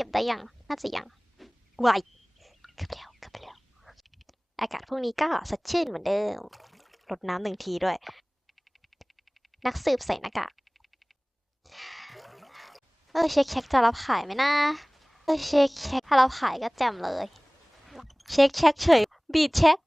ก็บได้ยัง น่าจะยังวายเก็บแล้วเก็บไปแล้ว อากาศพวกนี้ก็สดชื่นเหมือนเดิมรดน้ำหนึ่งทีด้วย นักสืบใส่หน้ากากเออเช็คเช็คจะรับขายไหมนะเออเช็คเช็คถ้ารับขายก็แจ่มเลย เช็คเช็คเฉยบีดเช็ค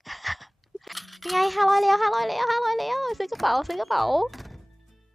ยังไงห้าร้อยแล้วห้าร้อยแล้วห้าร้อยแล้วซื้อกระเป๋าซื้อกระเป๋า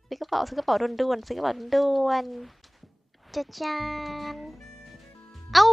ซื้อกระเป๋าซื้อกระเป๋าด่วนๆซื้อกระเป๋าด่วนๆจะจาน เอ้า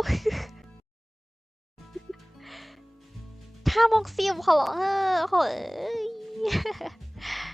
ห้าโมงสิบขอร้องเออโหย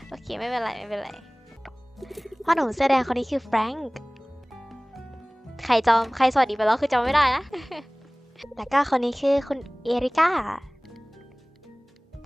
โอเค ไม่เป็นไร ไม่เป็นไรพ่อหนุ่มเสื้อแดงคนนี้คือแฟรงค์ใครจอมใครสวัสดีไปแล้วคือจำไม่ได้นะ แล้วก็คนนี้คือคุณเอริก้า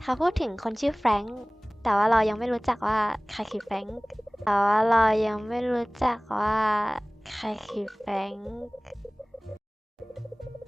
ถ้าพูดถึงคนชื่อแฟรงค์แต่ว่าเรายังไม่รู้จักว่าใครคือแฟรงค์แต่ว่าเรายังไม่รู้จักว่าใครคือแฟรงค์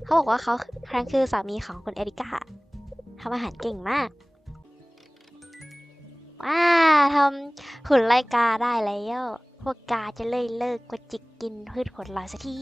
เขาบอกว่าเขาแฟรงค์คือสามีของคุณเอริก้าทำอาหารเก่งมากว้าทำหุ่นไลกาได้แล้วพวกกาจะเลยเลิกกว่าจิกกินพืชผลหลอยสักที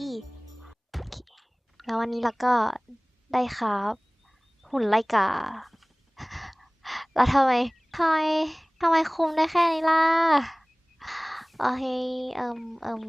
แล้ววันนี้เราก็ได้ครับ หุ่นไลกา แล้วทำไมทำไมทำไมคุมได้แค่นี้ล่ะโอเคเอิมเอิม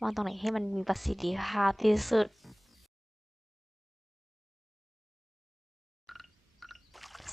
วางตรงไหนให้มันมีประสิทธิภาพที่สุด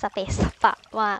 สเปซสปะว่า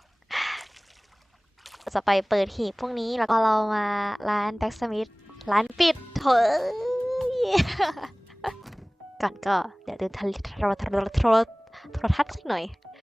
กจะไปเปิดหีบพวกนี้แล้วก็เรามาร้านแบ็กสมิธร้านปิดเถอะก่อนก็เดี๋ยวดูทรโทรโทรโทรโทรทัศน์สักหน่อย